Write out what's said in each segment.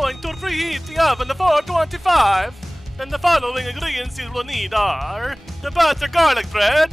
going to preheat the oven to 425. And the following ingredients you will need are the butter garlic bread.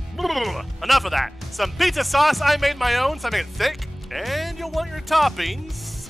Enough of that. Some pizza sauce. I made my own, so I made it thick. And you'll want your toppings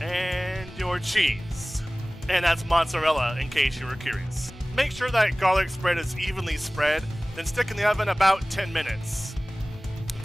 and your cheese. And that's mozzarella, in case you were curious. Make sure that garlic spread is evenly spread, then stick in the oven about 10 minutes.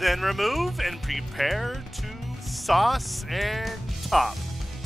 Then remove and prepare to sauce and top.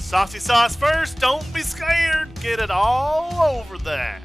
Saucy sauce first, don't be scared. Get it all over that.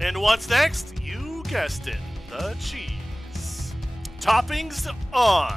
And what's next? You guessed it, the cheese. Toppings on.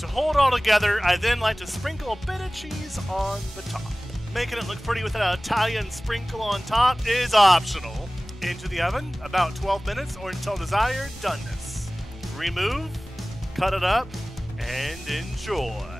To hold all together, I then like to sprinkle a bit of cheese on the top. Making it look pretty with an Italian sprinkle on top is optional. Into the oven, about 12 minutes or until desired doneness. Remove, cut it up, and enjoy.